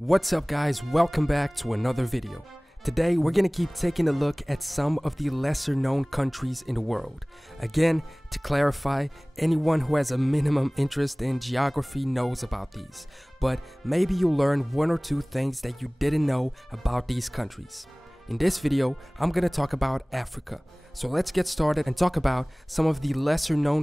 What's up guys, welcome back to another video. Today we're gonna keep taking a look at some of the lesser known countries in the world. Again, to clarify, anyone who has a minimum interest in geography knows about these, but maybe you'll learn one or two things that you didn't know about these countries. In this video, I'm gonna talk about Africa. So let's get started and talk about some of the lesser known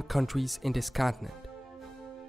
countries in this continent.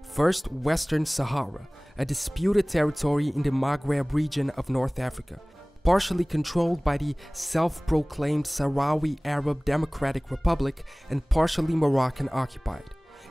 First, Western Sahara, a disputed territory in the Maghreb region of North Africa, partially controlled by the self-proclaimed Sahrawi Arab Democratic Republic and partially Moroccan occupied.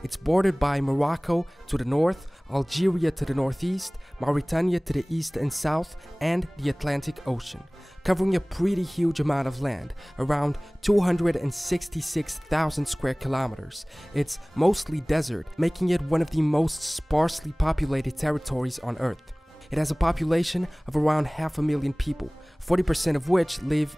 It's bordered by Morocco to the north, Algeria to the northeast, Mauritania to the east and south, and the Atlantic Ocean, covering a pretty huge amount of land, around 266,000 square kilometers. It's mostly desert, making it one of the most sparsely populated territories on Earth. It has a population of around half a million people, 40% of which live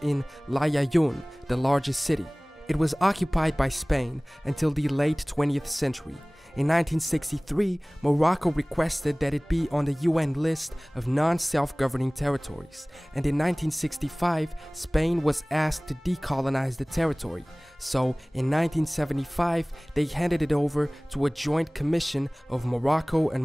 in Laayoune, the largest city. It was occupied by Spain until the late 20th century. In 1963, Morocco requested that it be on the UN list of non-self-governing territories, and in 1965, Spain was asked to decolonize the territory. So, in 1975, they handed it over to a joint commission of Morocco and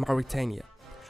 Mauritania.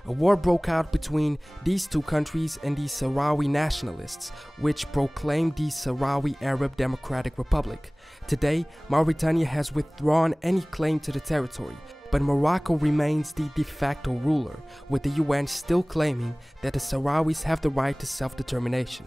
A war broke out between these two countries and the Sahrawi nationalists, which proclaimed the Sahrawi Arab Democratic Republic. Today, Mauritania has withdrawn any claim to the territory, but Morocco remains the de facto ruler, with the UN still claiming that the Sahrawis have the right to self-determination.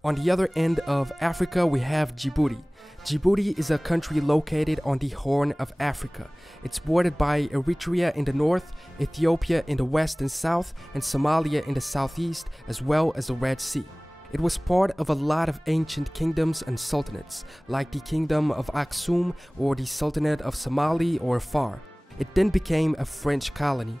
On the other end of Africa, we have Djibouti. Djibouti is a country located on the Horn of Africa. It's bordered by Eritrea in the north, Ethiopia in the west and south, and Somalia in the southeast, as well as the Red Sea. It was part of a lot of ancient kingdoms and sultanates, like the Kingdom of Aksum or the Sultanate of Somali or Far. It then became a French colony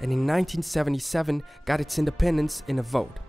and in 1977 got its independence in a vote.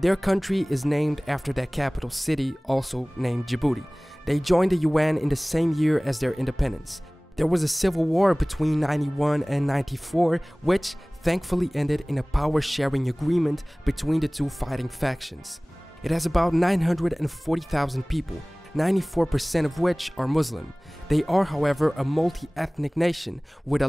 Their country is named after their capital city, also named Djibouti. They joined the UN in the same year as their independence. There was a civil war between 91 and 94, which thankfully ended in a power sharing agreement between the two fighting factions. It has about 940,000 people, 94% of which are Muslim. They are, however, a multi ethnic nation with a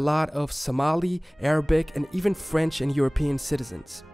lot of Somali, Arabic, and even French and European citizens.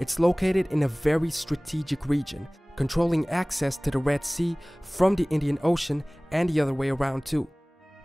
It's located in a very strategic region, controlling access to the Red Sea from the Indian Ocean and the other way around too.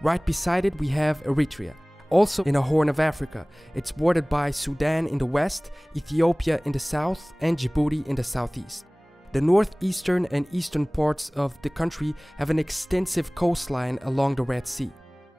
Right beside it we have Eritrea, also in a horn of Africa. It's bordered by Sudan in the west, Ethiopia in the south, and Djibouti in the southeast. The northeastern and eastern parts of the country have an extensive coastline along the Red Sea.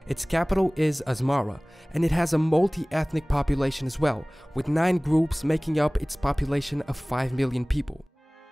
Its capital is Asmara, and it has a multi-ethnic population as well, with 9 groups making up its population of 5 million people.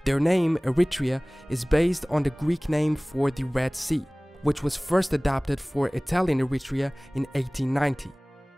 Their name, Eritrea, is based on the Greek name for the Red Sea, which was first adopted for Italian Eritrea in 1890.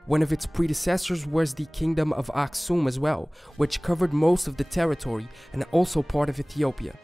One of its predecessors was the Kingdom of Aksum as well, which covered most of the territory and also part of Ethiopia.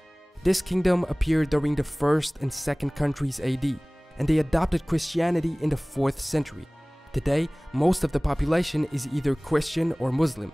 This kingdom appeared during the 1st and 2nd countries AD and they adopted Christianity in the 4th century. Today, most of the population is either Christian or Muslim.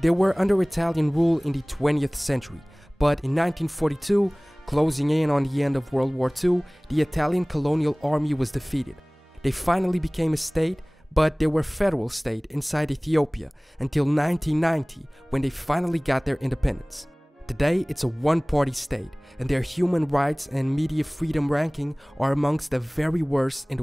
They were under Italian rule in the 20th century, but in 1942, closing in on the end of World War II, the Italian colonial army was defeated. They finally became a state, but they were federal state inside Ethiopia until 1990 when they finally got their independence. Today, it's a one-party state, and their human rights and media freedom ranking are amongst the very worst in the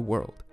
world.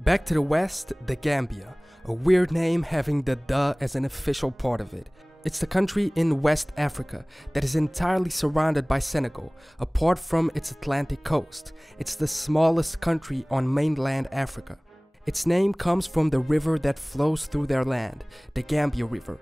Back to the west, the Gambia, a weird name having the "the" as an official part of it. It's the country in West Africa that is entirely surrounded by Senegal, apart from its Atlantic coast. It's the smallest country on mainland Africa. Its name comes from the river that flows through their land, the Gambia River,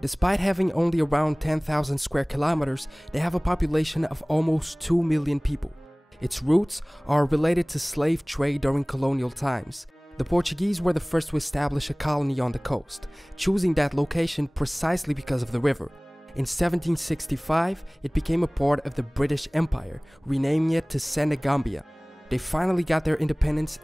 Despite having only around 10,000 square kilometers, they have a population of almost 2 million people. Its roots are related to slave trade during colonial times. The Portuguese were the first to establish a colony on the coast, choosing that location precisely because of the river. In 1765, it became a part of the British Empire, renaming it to Senegambia. They finally got their independence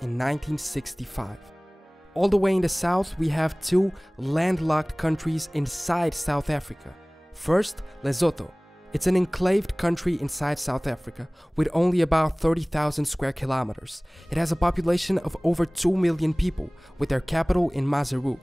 in 1965. All the way in the south, we have two landlocked countries inside South Africa. First, Lesotho. It's an enclaved country inside South Africa with only about 30,000 square kilometers. It has a population of over 2 million people with their capital in Maseru.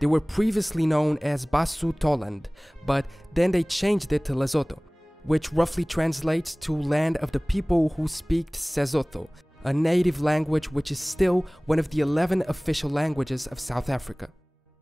They were previously known as Basutoland, but then they changed it to Lesotho, which roughly translates to land of the people who speak Sesotho, a native language which is still one of the 11 official languages of South Africa.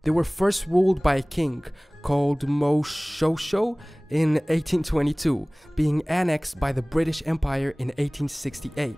They were first ruled by a king called Moshoeshoe in 1822, being annexed by the British Empire in 1868.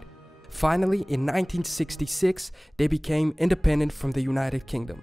Finally, in 1966, they became independent from the United Kingdom.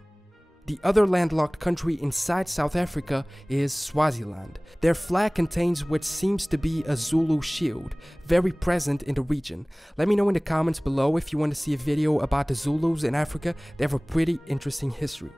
The other landlocked country inside South Africa is Swaziland. Their flag contains what seems to be a Zulu shield, very present in the region. Let me know in the comments below if you want to see a video about the Zulus in Africa, they have a pretty interesting history.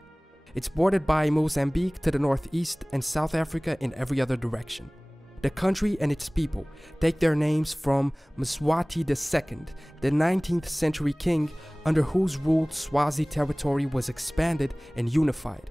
It's bordered by Mozambique to the northeast and South Africa in every other direction. The country and its people take their names from Mswati II, the 19th century king under whose rule Swazi territory was expanded and unified.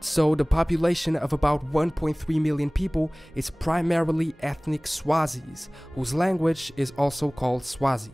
So the population of about 1.3 million people is primarily ethnic Swazis, whose language is also called Swazi.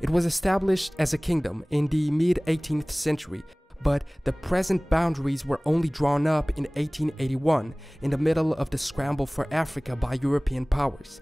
It was established as a kingdom in the mid 18th century but the present boundaries were only drawn up in 1881 in the middle of the scramble for Africa by European powers.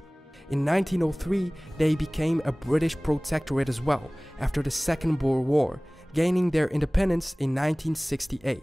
In 1903, they became a British protectorate as well after the Second Boer War, gaining their independence in 1968.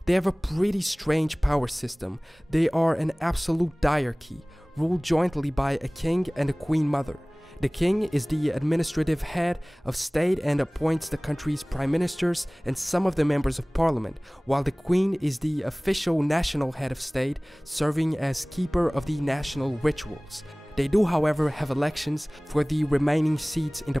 They have a pretty strange power system. They are an absolute diarchy, ruled jointly by a king and a queen mother. The king is the administrative head of state and appoints the country's prime ministers and some of the members of parliament, while the queen is the official national head of state, serving as keeper of the national rituals. They do, however, have elections for the remaining seats in the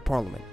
parliament.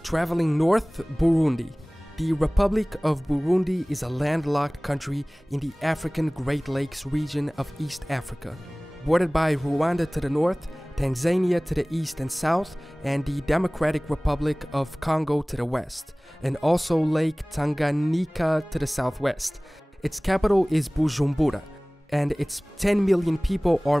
Traveling north, Burundi. The Republic of Burundi is a landlocked country in the African Great Lakes region of East Africa. Bordered by Rwanda to the north Tanzania to the east and south, and the Democratic Republic of Congo to the west, and also Lake Tanganyika to the southwest. Its capital is Bujumbura, and its 10 million people are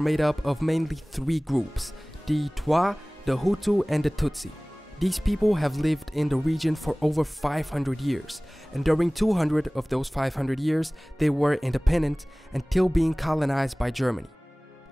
made up of mainly three groups the Twa, the Hutu, and the Tutsi. These people have lived in the region for over 500 years, and during 200 of those 500 years, they were independent until being colonized by Germany.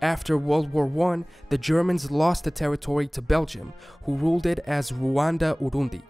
After World War I, the Germans lost the territory to Belgium, who ruled it as Rwanda Urundi.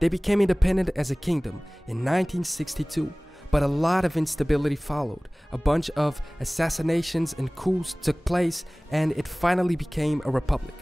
They became independent as a kingdom in 1962, but a lot of instability followed. A bunch of assassinations and coups took place, and it finally became a republic.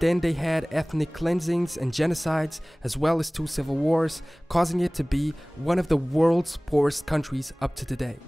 Then they had ethnic cleansings and genocides, as well as two civil wars, causing it to be one of the world's poorest countries up to today.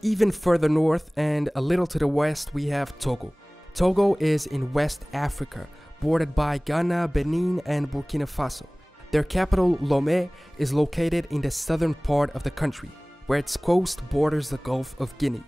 Even further north and a little to the west, we have Togo. Togo is in West Africa, bordered by Ghana, Benin, and Burkina Faso. Their capital, Lomé, is located in the southern part of the country, where its coast borders the Gulf of Guinea.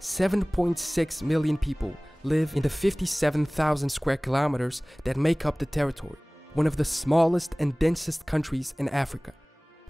7.6 million people live in the 57,000 square kilometers that make up the territory, one of the smallest and densest countries in Africa.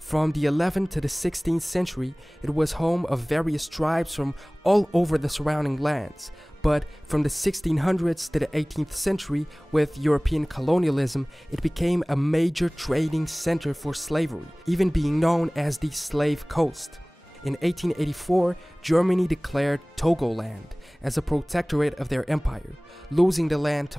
From the 11th to the 16th century, it was home of various tribes from all over the surrounding lands. But from the 1600s to the 18th century, with European colonialism, it became a major trading center for slavery, even being known as the Slave Coast. In 1884, Germany declared Togoland as a protectorate of their empire, losing the land to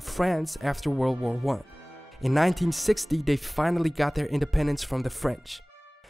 France after World War I. In 1960, they finally got their independence from the French.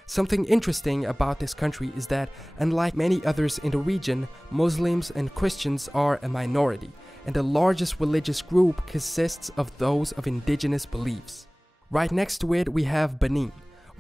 Something interesting about this country is that, unlike many others in the region, Muslims and Christians are a minority, and the largest religious group consists of those of indigenous beliefs. Right next to it, we have Benin,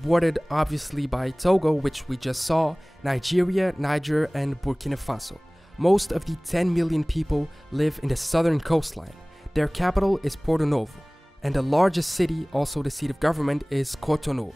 bordered obviously by Togo, which we just saw, Nigeria, Niger, and Burkina Faso. Most of the 10 million people live in the southern coastline. Their capital is Porto Novo, and the largest city, also the seat of government, is Cotonou.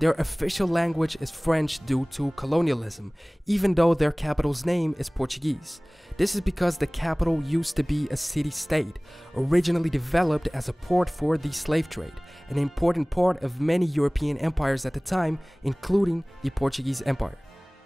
Their official language is French due to colonialism, even though their capital's name is Portuguese. This is because the capital used to be a city-state, originally developed as a port for the slave trade, an important part of many European empires at the time, including the Portuguese Empire.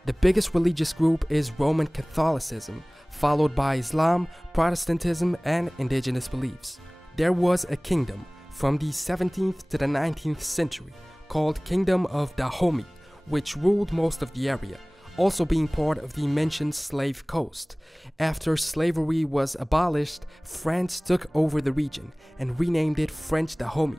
The biggest religious group is Roman Catholicism, followed by Islam, Protestantism, and indigenous beliefs. There was a kingdom from the 17th to the 19th century called Kingdom of Dahomey, which ruled most of the area, also being part of the mentioned slave coast. After slavery was abolished, France took over the region and renamed it French Dahomey.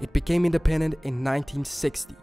It became independent in 1960.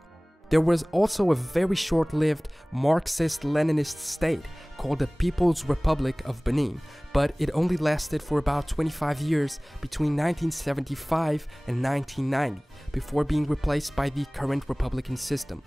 There was also a very short-lived Marxist-Leninist state called the People's Republic of Benin, but it only lasted for about 25 years between 1975 and 1990 before being replaced by the current republican system.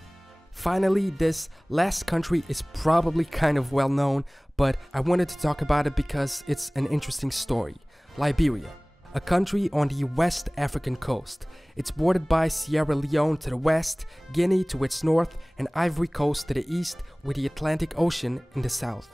Finally, this last country is probably kind of well known, but I wanted to talk about it because it's an interesting story. Liberia a country on the West African coast. It's bordered by Sierra Leone to the west, Guinea to its north, and Ivory Coast to the east, with the Atlantic Ocean in the south.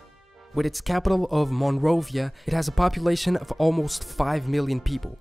With its capital of Monrovia, it has a population of almost 5 million people.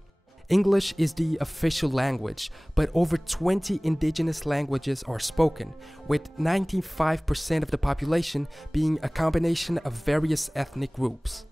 English is the official language, but over 20 indigenous languages are spoken, with 95% of the population being a combination of various ethnic groups.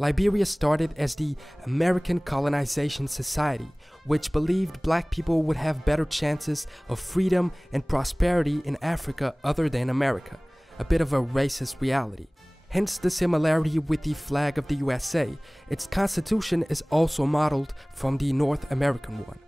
Liberia started as the American Colonization Society, which believed black people would have better chances of freedom and prosperity in Africa other than America, a bit of a racist reality. Hence the similarity with the flag of the USA. Its constitution is also modeled from the North American one.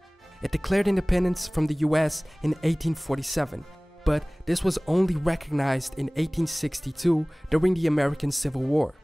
It declared independence from the US in 1847, but this was only recognized in 1862 during the American Civil War.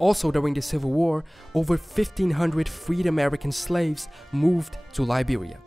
Also during the Civil War, over 1,500 freed American slaves moved to Liberia.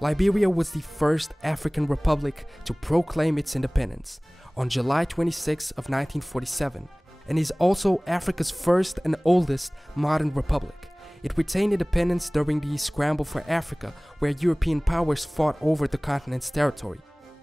Liberia was the first African republic to proclaim its independence on July 26 of 1947 and is also Africa's first and oldest modern republic. It retained independence during the scramble for Africa where European powers fought over the continent's territory.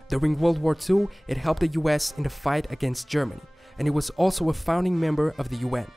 During World War II, it helped the US in the fight against Germany, and it was also a founding member of the UN.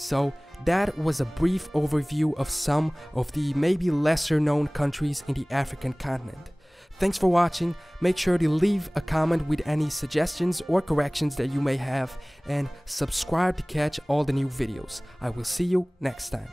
So that was a brief overview of some of the maybe lesser known countries in the African continent. Thanks for watching, make sure to leave a comment with any suggestions or corrections that you may have and subscribe to catch all the new videos. I will see you next time.